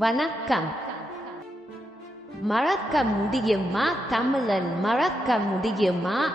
வணக்கம். மறக்க முடியுமா தமிழன் மறக்க முடியுமா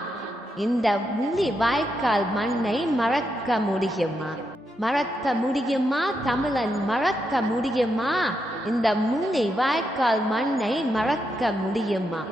இந்த முள்ளி வாய்க்கால் மண்ணை மறக்க முடியுமா மறக்க முடியுமா தமிழன் மறக்க முடியுமா இந்த முள்ளி வாய்க்கால் மண்ணை மறக்க முடியுமா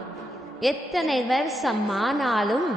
எத்தனை வருஷம் ஆனாலும்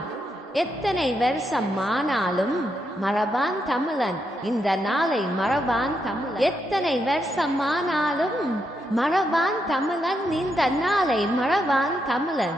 எத்தனை வருஷம் ஆனாலும் மரபான் தமிழன். இந்த நாளை மரபான் தமிழன். எத்தனை வருஷம் ஆனாலும் மரபான் தமிழன். இந்த நாளை மரபான் தமிழன்.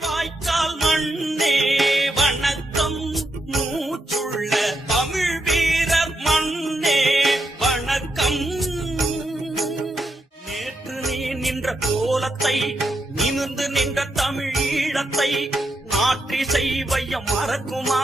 வாய்க்கால் மண்ணே வணக்கம். மூச்சுள்ள தமிழ் வீரர் மண்ணே வணக்கம். நேற்று நீ நின்ற கோலத்தை நிமிர்ந்து நின்ற தமிழீழத்தை நாற்றிசை செய்வையம் மறக்குமா?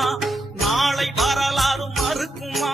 நாளை வரலாறு மறுக்குமா?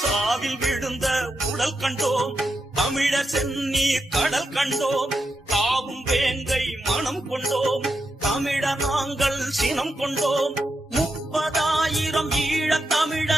சாவில் விழுந்த உடல் கண்டோம் தமிழர் செந்நீர் கடல் கண்டோம் காவும் வேங்கை மனம் கொண்டோம் தமிழர் நாங்கள் சினம் கொண்டோம் முப்பதாயிரம் ஈழத் தமிழ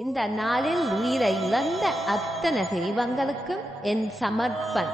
இந்த நாளில் உயிரை இழந்த அத்தனை தெய்வங்களுக்கும் என் சமர்ப்பன்